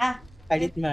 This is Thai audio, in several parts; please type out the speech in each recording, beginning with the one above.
อะ ไปริดมา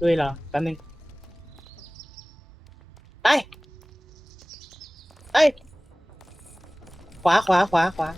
ด้วยเหรอแป๊บนึงไปไปขวาขวาขวาขวา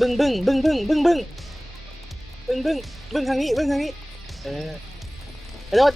บึ้งบึ้งบึ้งบึ้งบึ้งบึ้งบึ้งบึ้งบึ้งทางนี้บึ้งทางนี้ เออกระโดด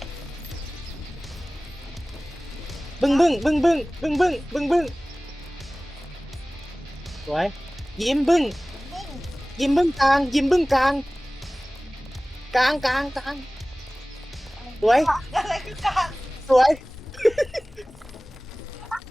บึ้งบึ้งบึ้งบึ้งบึ้งบึ้งบึ้งบึ้ง สวย ยิ้มบึ้ง บึ้งยิ้มบึ้งกลาง ยิ้มบึ้งกลาง กลางกลางกลาง สวย อะไรคือการสวย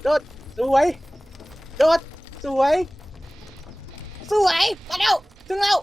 โดด สวย โดด สวย สวยมาเร็วถึงแล้ว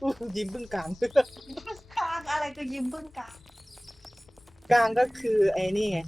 อู้หูยิ้มบึ้งกลาง บึ้งกลางอะไรคือยิ้มบึ้งกลางกลางก็คือไอ้นี่ไง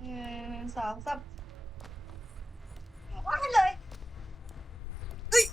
หนึ่งสองสามว่าเลย เฮ้ย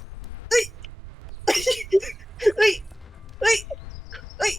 เฮ้ย เฮ้ย เฮ้ย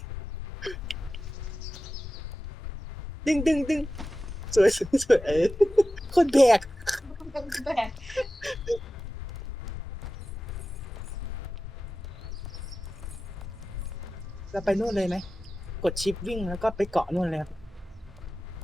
ดึงดึงดึงสวยสวยสวยเออคนแบกแบกเราไปนู่นเลยไหม กดชิปวิ่งแล้วก็ไปเกาะนู่นเลยครับ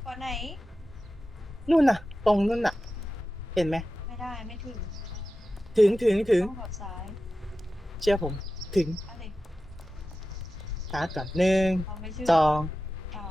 ก่อนไหน นู่นน่ะ ตรงนู่นน่ะ เห็นไหม ไม่ได้ไม่ถึง ถึงถึงถึงต้องกดซ้ายเชื่อผม ถึงอะไร ชาร์จก่อนหนึ่งเราไม่เชื่อสอง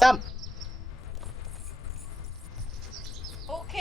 สาม โอเค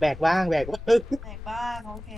แบกว่างแบกว่างแบกบ้างโอเค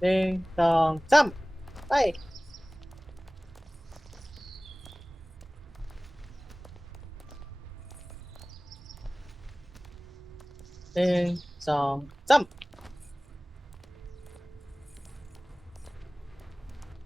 หนึ่งสองสามไป หนึ่งสองสาม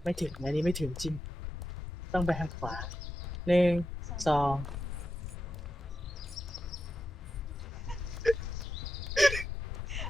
ไม่ถึงอันนี้ไม่ถึงจริง ต้องไปทางขวา หนึ่งสอง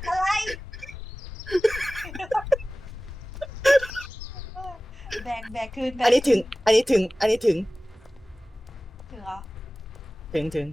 อะไร แบกแบกคืนแบกอันนี้ถึง อันนี้ถึง อันนี้ถึง ถึงเหรอถึงถึง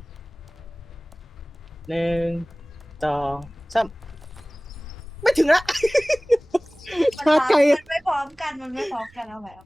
หนึ่งสองสามไม่ถึงละ มันมาไกลอะ มันไม่พร้อมกันมันไม่พร้อมกันเอาแบบ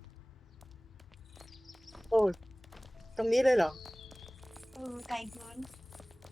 โอ้ ตรงนี้เลยเหรอเออไกลเกิน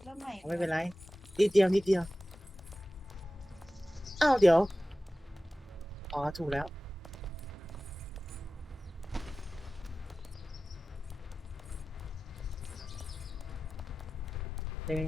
เริ่มใหม่ไม่เป็นไรนิดเดียวนิดเดียวอ้าวเดี๋ยวอ๋อถูกแล้วหนึ่ง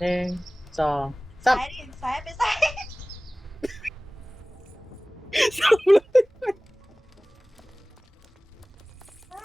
หนึ่งสองสามซ้ายดิซ้ายไปซ้าย สามเลยอ่า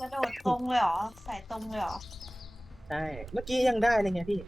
กระโดดตรงเลยเหรอ สายตรงเลยเหรอ ใช่ เมื่อกี้ยังได้เลยไงพี่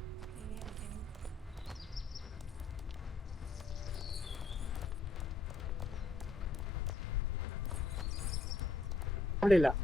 ทำเลยเหรอ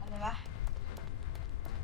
อะไรวะ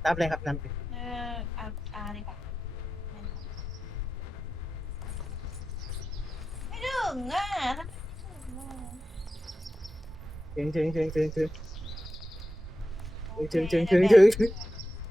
นับเลยครับนับเลย เออเอาอาดีกว่าไม่ถึงอะถ้าไม่ ถึงอะถึงถึงถึงถึงถึงโอเคถึงถึงถึงถึงถึง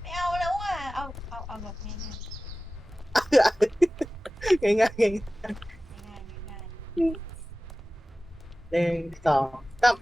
ไม่เอาแล้วอะ เอา เอา เอาแบบนี้ง่ายง่ายง่ายง่ายๆง่ายๆง่ายหนึ่งสองสาม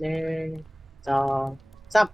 หนึ่งสองสาม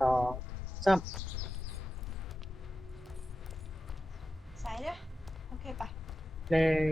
สอง สามๆซ้ายด้วยโอเคปะหนึ่ง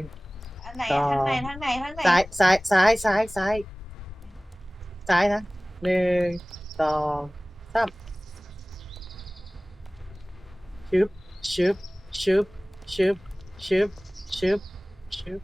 อันไหนต่อ ทางไหนทางไหนทางไหนซ้ายซ้ายซ้ายซ้ายซ้ายซ้ายนะหนึ่งสองสามชึบชึบชึบชึบชึบชึบชึบ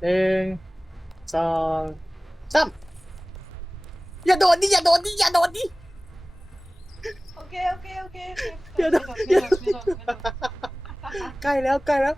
หนึ่งสองสาม อย่าโดนดิอย่าโดนดิอย่าโดนดิ โอเคโอเคโอเคโอเคเดี๋ยวนะ ไม่โดนไม่โดนไม่โดนไม่โดนใกล้แล้วใกล้แล้ว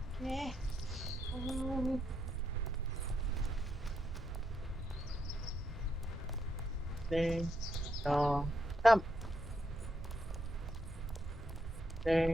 โอเคอืมหนึ่งสองสามหนึ่ง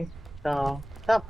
สองสาม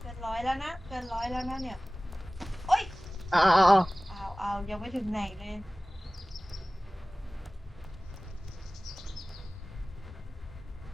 เกินร้อยแล้วนะเกินร้อยแล้วนะเนี่ยโอ้ยอ้าวอ้าวอ้าวเอาเอายังไม่ถึงไหนเลย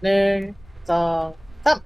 หนึ่งสองสาม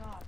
ยอด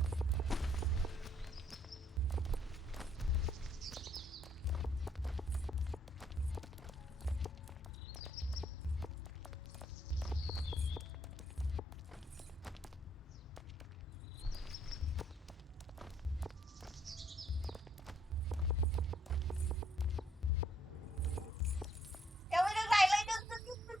ยังไม่ถึงไหนเลยดึงดึงดึงดึง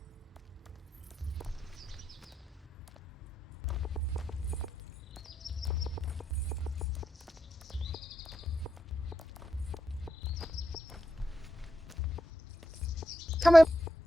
ทำไม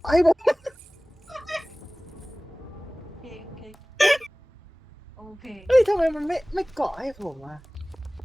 ไอ้ผม โอเคโอเคโอเค เฮ้ยทำ ไมมันไม่ไม่เกาะให้ผมอะ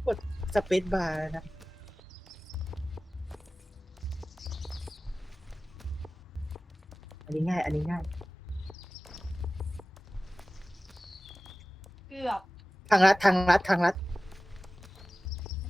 กดสเปซบาร์นะ อันนี้ง่าย อันนี้ง่าย เกือบทางลัดทางลัดทางลัด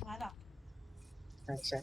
มาดอกใช่ใช่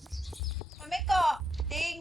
มันไม่เกาะจริง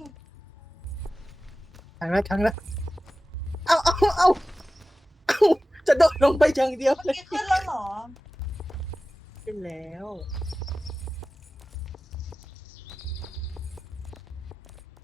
ทางลัดทางลัด เอาเอาเอาเอา จะโดดลงไปอย่างเดียวเมื่อยกี้ขึ้นแล้วเหรอ ขึ้นแล้ว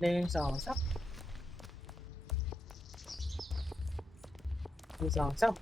หนึ่งสองสามหนึ่งสองสาม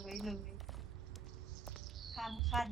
ปเลยเลยข้ามขั้น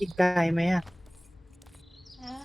อีกไกลไหมอะ นะ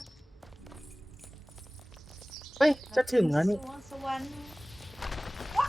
เฮ้ย จะถึงแล้วนี่ สวงสวรรค์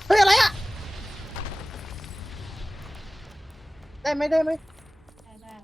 เฮ้ยอะไรอะ ได้ไหมได้ไหมได้ได้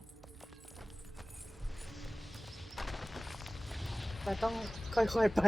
เราต้องค่อยๆไป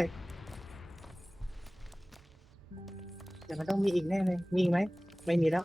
เดี๋ยวมันต้องมีอีกแน่เลย มีอีกไหม ไม่มีแล้ว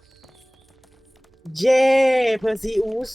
เย้เพอร์ซิอุส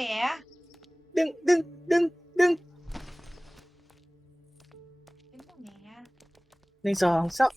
ขึ้นมาแหมดึงดึงดึงดึงขึ้นมาแหมหนึ่งสองสาม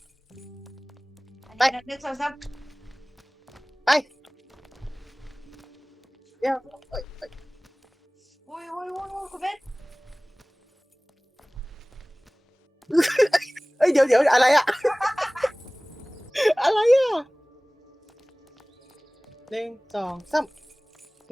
อันไปนี้นะหนึ่งสองสามไปเดี๋ยวเอ้ยเอ้ยอุ้ยอุ้ยอุ้ยอุ้ยคุณเบสเอ้ยเดี๋ยวเดี๋ยวอะไรอะอะไรอะหนึ่งสองสาม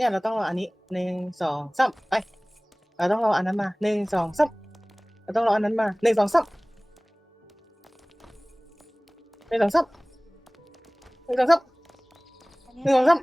เนี่ยเราต้องรออันนี้หนึ่งสองสามไปเราต้องรออันนั้นมาหนึ่งสองสามเราต้องรออันนั้นมาหนึ่งสองสามหนึ่งสองสามหนึ่งสองสามอันนี้หนึ่งสองสาม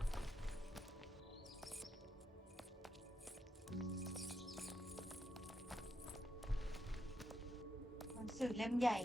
หนังสือเล่มใหญ่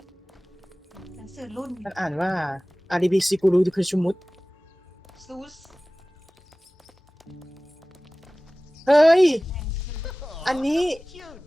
หนังสือรุ่นมันอ่านว่าอาริบิซิกุรุดิคุชุมุตซูส เฮ้ยหนังสืออันนี้ Cute.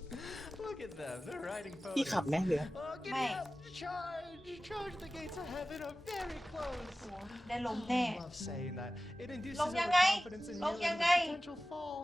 Look Look at them. They're riding พี่ขับ ponies. ไหมเหลือ Oh, giddy Mate. up! Charge! Charge! The gates of heaven are very โอ้ close. โหได้ลง Oh, แน่ I love saying that. It induces ลงยังไง overconfidence in ล you ง and ยัง the ไง potential fall.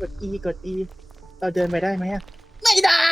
กด E กด E เราเดินไปได้ไหมอะไม่ได้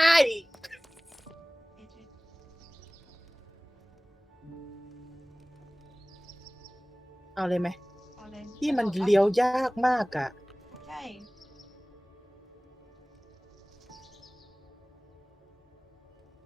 เอาเลยไหมเอาเลยที่มันเลี้ยวยากมากอะใช่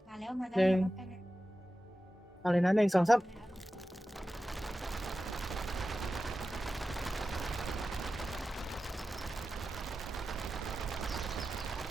มาแล้วมาแล้วมาแล้วไปแล้วเอาเลยนะหนึ่งสองสาม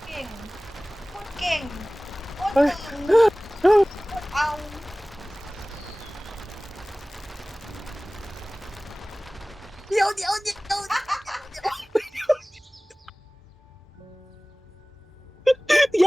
เก่งโคตรเก่งโคตรเฮ้ยตึง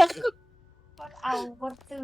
ยงเอาโคตรตึง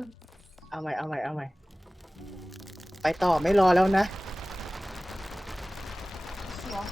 เอาใหม่เอาใหม่เอาใหม่ไปต่อไม่รอแล้วนะเสียว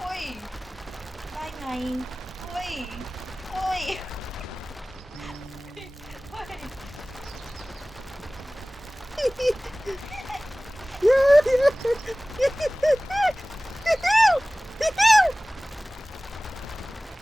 อุ้ย ได้ไงอุ้ยอุ้ย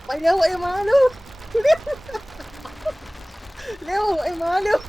ไปเร็วไอ้มาเร็วเร็วเร็วไอ้มาเร็ว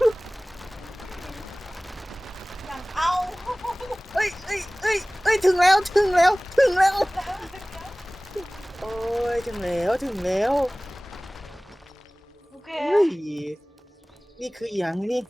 อย่างเอาเอ้ยเอ้ยเอ้ยเอ้ยถึงแล้วถึงแล้วถึงแล้วโอ้ยถึงแล้วถึงแล้วโอเค เฮ้ยนี่คืออหย่างนี่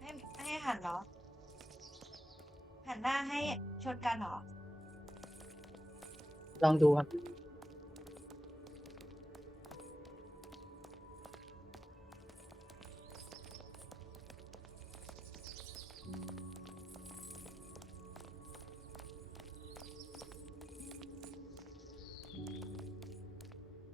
ให้ให้หันเหรอ หันหน้าให้ชนกันเหรอ ลองดูครับ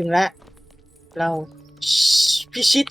ถึงแล้ว เราพิชิต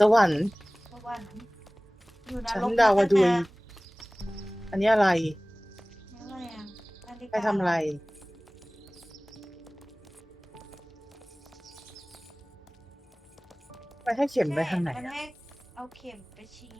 สวรรค์สวรรค์อยู่นชั้นรกดาวดุยพัฒนาอันนี้อะไรนี่อะไรอะนาฬิกาใครทำอะไร ไปให้เข็มไปทางไหนมันอะให้เอาเข็มไปชี้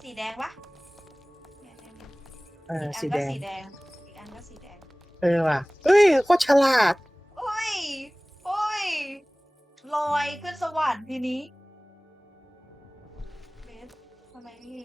สีแดงวะเนี่ยเนี่ยเนี่ยเอออีกสีอันแดก็งสีแดง อีกอันก็สีแดง เออว่ะเอ้ยโคตรฉลาด โอ้ย โอ้ย ลอยขึ้นสวรรค์ทีนี้เบสทำไมนี่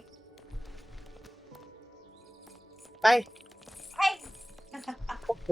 ไป ไอ้โอ้โห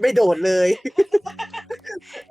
ไม่โดดเลย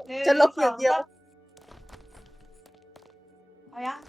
หนึ่งจะลบอย่างเดียว สสมเอายัง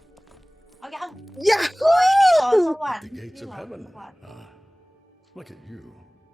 เอายังอย่าต่อสวรรค์ The gates นี่ of เหรอ heaven. สวรรค์ Ah, look at you,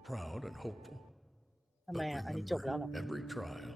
proud and hopeful. ทำไม But อ่ะ อันนี้จบแล้วเหรอ remember, every trial,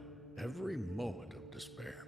every moment of despair,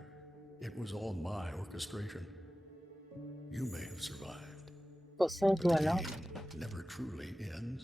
it was all my orchestration. You may have survived, กดโซ่ตั but ว the แล้ว game never truly ends.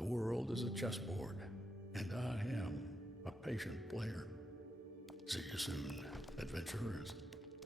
The world is a chessboard, and I am a patient player. See you soon, adventurers.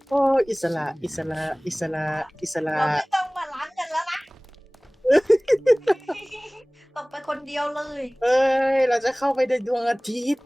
โอ้อิสระ อิสระ อิสระ อิสระ เราไม่ต้องมาล้างกันแล้วนะ ตกไปคน เดียวเลย เอ้ย เราจะเข้าไปในดวงอาทิตย์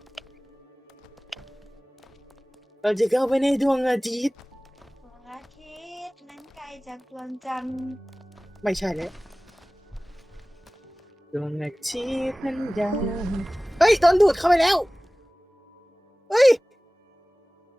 เราจะเข้าไปในดวงอาทิตย์ ดวงอาทิตย์นั้นไกลจากดวงจันทร์ไม่ใช่แล้วดวงอาทิตย์นั้นยังเฮ้ยโดนดูดเข้าไปแล้ว เฮ้ย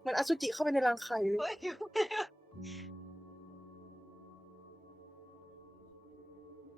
มันอสุจิเข้าไปในรังไข่เลย เฮ้ย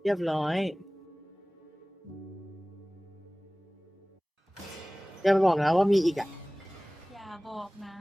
เรียบร้อย อย่าไปบอกนะว่ามีอีกอะ อย่าบอกนะ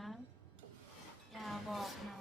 อย่าบอกนะ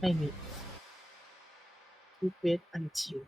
ไม่มี Keep wait until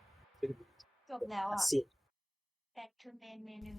จบแล้วอะสิ back to main menu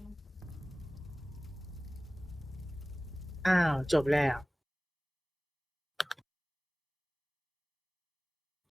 อ้าว จบแล้ว